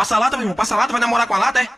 Passa a lata, meu irmão, passa a lata, vai namorar com a lata, é?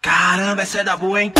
Caramba, essa é da boa, hein?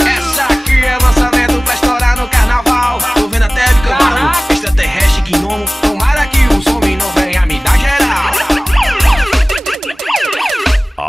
Essa aqui é lançamento pra estourar no carnaval. Tô vendo até de cavalo, extraterrestre, gnomo. Tomara que os homens não venham me dar geral.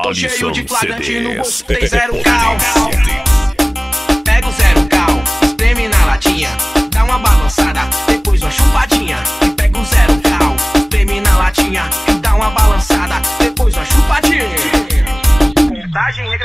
Tô cheio de flagrante no bolso, tem zero cal. Pega o zero cal, espreme na latinha. Dá uma balançada,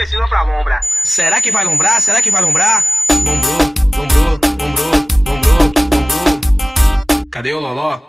Pra lombra. Será que vai lombrar? Será que vai lombrar? Lombrou, lombrou, lombrou, lombrou, lombrou. Cadê o loló?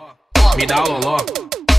Me dá o loló.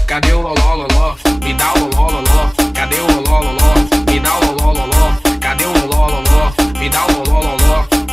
Cadê o loló, loló? Me dá o loló, loló. Cadê o loló, loló? Me dá o loló, loló. Cadê o loló, loló? Me dá o loló, loló.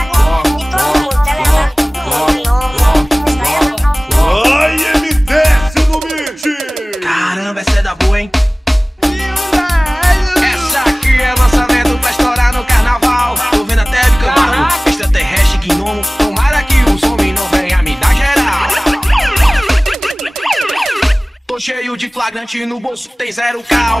Tô cheio de flagrante no bolso, tem zero cal.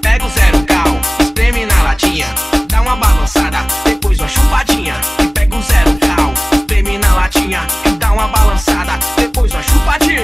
Pega o zero cal, espreme na latinha. Dá uma balançada, depois uma chupadinha. E pega o zero cal, espreme na latinha. Dá uma balançada, depois uma chupadinha.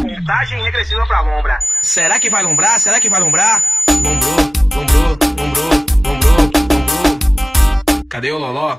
Contagem regressiva pra lombra. Será que vai lombrar? Será que vai lombrar? Lombrou, lombrou, lombrou, lombrou, lombrou. Cadê o loló?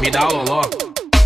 Me dá o loló.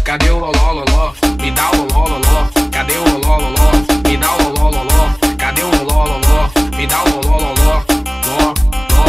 Cadê o loló, loló? Me dá o loló, loló. Cadê o loló, loló? Me dá o loló. Cadê o loló, loló? Me dá o loló, loló. Ló, ló,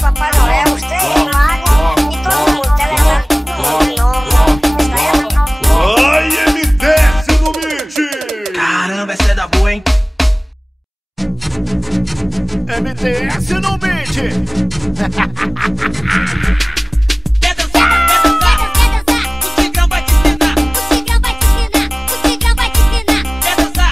ló.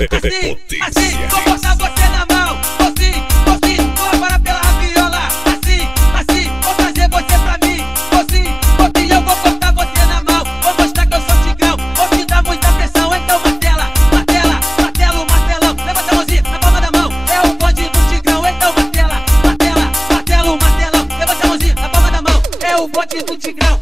Assim, assim, vou botar você na mão. Assim, assim, vou agora pela raviola. Assim, assim, vou trazer você pra mim. Assim, assim, eu vou cortar você na mão. Vou mostrar que eu sou tigrão. Vou te dar muita pressão, então martela, martela, martelo, martelão. Levanta a mãozinha na palma da mão. É o bonde do tigrão, então martela, martela, martelo, martelão. Levanta a mãozinha na palma da mão. É o bonde do tigrão.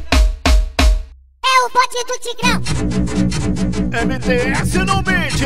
É o bote do Tigrão. MTS no beat!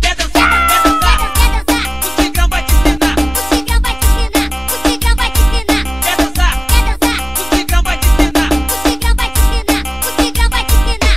Quer dançar? Quer dançar? Quer dançar? O tigrão vai te ensinar. O Tigrão vai te ensinar, o Tigrão vai te ensinar. Quer dançar? Quer dançar? O tigrão vai te ensinar. O Tigrão vai te ensinar, o Tigrão vai te ensinar.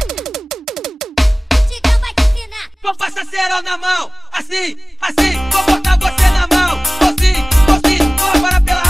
O Tigrão vai te ensinar. Vou passar cerol na mão, assim, assim, vou botar você na mão, assim, assim, vou agora pela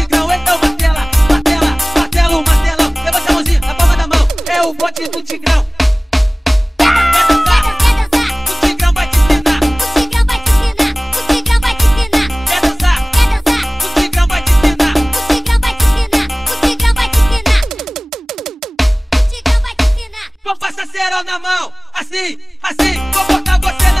Cerol na mão, assim, assim, vou botar você na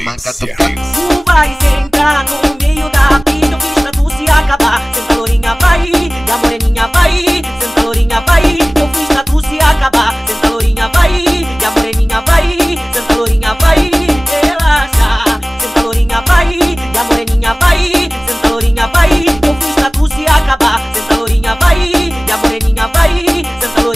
Toma Potência.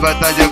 Vai,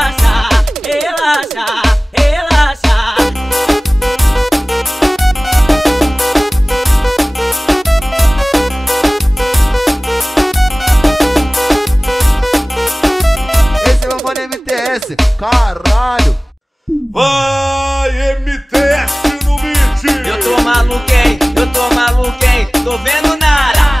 Eu tô maluquei, eu tô maluquei, tô vendo nada.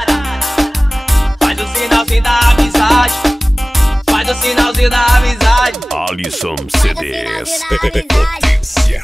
Faz o sinalzinho da amizade, faz o sinalzinho da amizade. Alisson CDs, potência.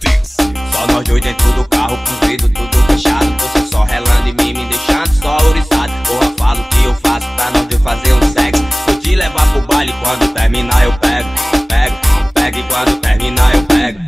Só nós dois dentro do carro, com os vidros tudo fechado. Você só relando em mim, me deixando só ouriçado. Porra, falo o que eu faço pra nós dois fazer um sexo. Vou te levar pro baile, quando terminar eu pego. Pego, pego e quando terminar eu pego.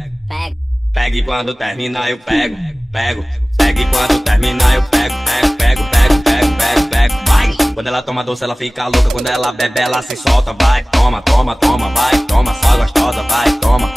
Pego e quando terminar eu pego. Pego, pego e quando terminar eu pego. Pego, pego, pego, pego, pego, pego. Vai! Quando ela toma doce, ela fica louca. Quando ela bebe, ela se solta. Vai, toma, toma, toma, vai, toma, só gostosa, vai, toma.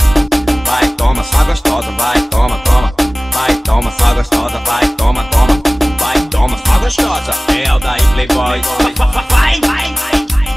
Vai, toma, só gostosa, vai, toma, toma. Vai, toma, só gostosa, vai, toma, toma. Vai, toma, só gostosa. É o daí, Playboy. Vai, vai, vai.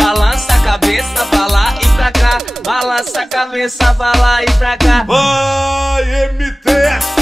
Balança a cabeça, vai lá e pra cá. Balança a cabeça, vai lá e pra cá. Vai, MTS.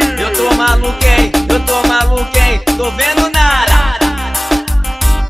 Eu tô maluquei, eu tô maluquei, tô vendo nada.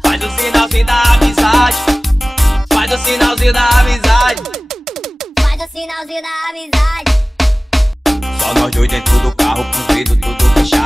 Faz o sinalzinho da amizade, faz o sinalzinho da amizade. Faz o sinalzinho da amizade. Só nós dois dentro do carro, com os vidros tudo fechado.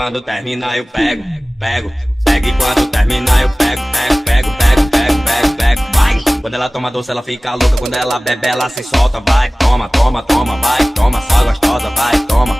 Quando terminar eu pego, pego, pego. E quando terminar eu pego, pego, pego, pego, pego, pego, pego, vai. Quando ela toma doce ela fica louca, quando ela bebe ela se solta, vai, toma, toma, toma, vai, toma, só gostosa, vai, toma,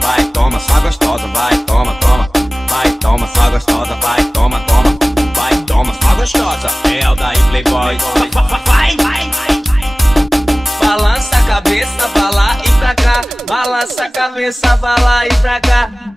vai, toma, só gostosa, vai, toma, toma, vai, toma, só gostosa, vai, toma, toma, vai, toma, só gostosa, é o daí Playboy, vai, vai, vai. Balança a cabeça, vai lá e pra cá. Balança a cabeça, vai lá e pra cá.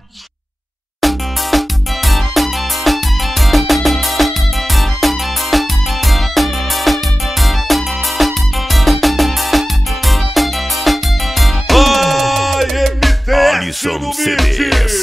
Alisson no CDs,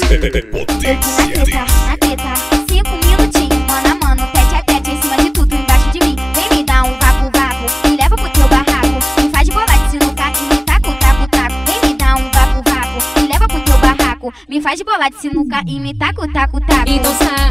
potência. Cinco minutinhos, mano a mano, tete a tete, em cima de tudo, embaixo de mim. Vem me dar um vapo, vapo, me leva pro teu barraco. Me faz de bola de sinuca e me taco, taco, taco. Vem me dar um vapo, vapo, me leva pro teu barraco. Me faz de bola de sinuca e me taco, taco, taco. Então sarra,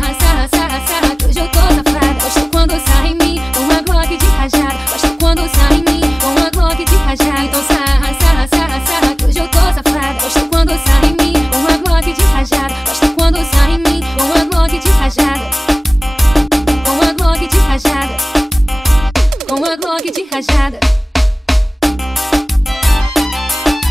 glock de rajada.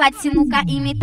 Me faz de bola de sinuca e me